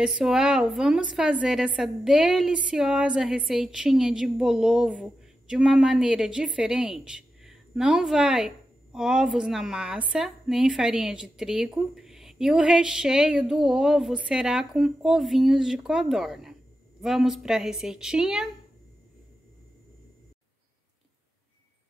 Pessoal, vamos fazer essa deliciosa receitinha de bolovo de uma maneira diferente? Não vai ovos na massa, nem farinha de trigo, e o recheio do ovo será com ovinhos de codorna. Vamos para a receitinha?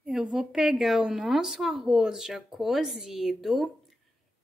Eu vou pegar o nosso arroz já cozido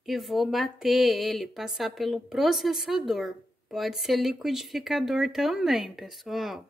e vou bater ele, passar pelo processador. Pode ser liquidificador também, pessoal.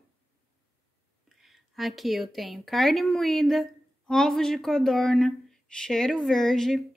Aqui eu tenho carne moída, ovos de codorna, cheiro verde,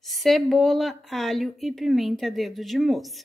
cebola, alho e pimenta dedo de moça.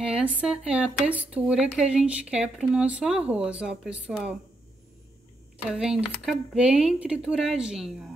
Essa é a textura que a gente quer para o nosso arroz, ó, pessoal. Tá vendo? Fica bem trituradinho, ó.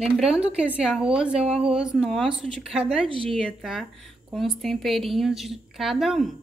Lembrando que esse arroz é o arroz nosso de cada dia, tá? Com os temperinhos de cada um.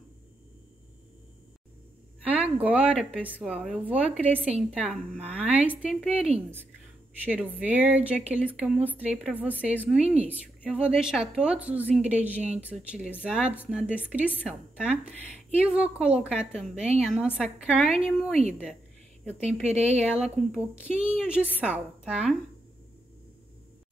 Agora, pessoal, eu vou acrescentar mais temperinhos. cheiro verde, aqueles que eu mostrei para vocês no início. Eu vou deixar todos os ingredientes utilizados na descrição, tá? E vou colocar também a nossa carne moída. Eu temperei ela com um pouquinho de sal, tá?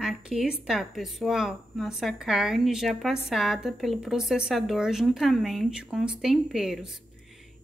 Aqui está, pessoal, nossa carne já passada pelo processador juntamente com os temperos.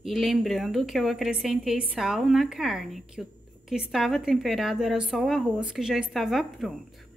E lembrando que eu acrescentei sal na carne, que o que estava temperado era só o arroz que já estava pronto.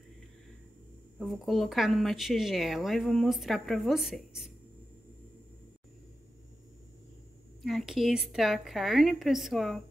Eu vou colocar numa tigela e vou mostrar para vocês. Aqui está a carne, pessoal.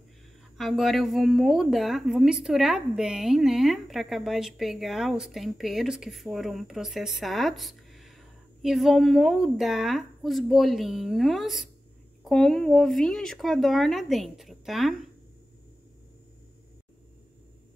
Agora eu vou moldar, vou misturar bem, né? Para acabar de pegar os temperos que foram processados. E vou moldar os bolinhos com o ovinho de codorna dentro, tá?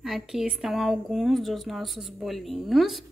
Aqui estão alguns dos nossos bolinhos.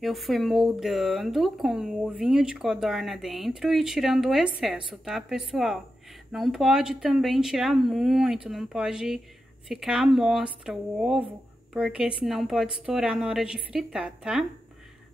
Eu fui moldando com o ovinho de codorna dentro e tirando o excesso, tá, pessoal? Não pode também tirar muito, não pode ficar à mostra o ovo, porque senão pode estourar na hora de fritar, tá?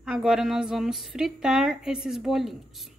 Agora, nós vamos fritar esses bolinhos.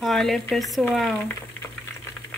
Olha, pessoal,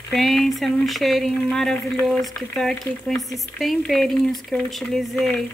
pensa num cheirinho maravilhoso que tá aqui com esses temperinhos que eu utilizei.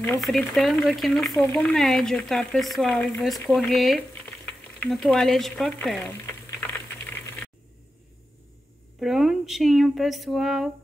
Vou fritando aqui no fogo médio, tá, pessoal? E vou escorrer na toalha de papel. Prontinho, pessoal.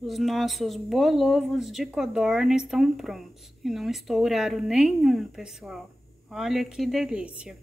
Os nossos bolovos de codorna estão prontos. E não estouraram nenhum, pessoal. Olha que delícia.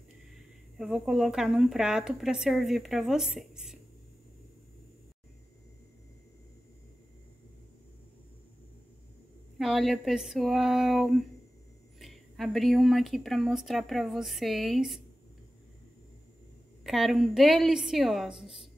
Eu vou colocar num prato para servir para vocês. Olha, pessoal, abri uma aqui para mostrar para vocês. Ficaram deliciosos.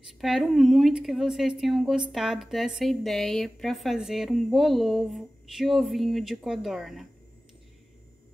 Espero muito que vocês tenham gostado dessa ideia para fazer um bolovo de ovinho de codorna.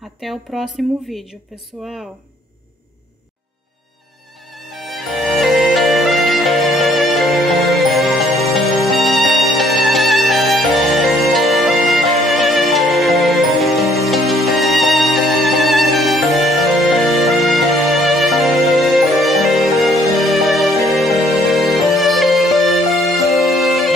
Até o próximo vídeo, pessoal.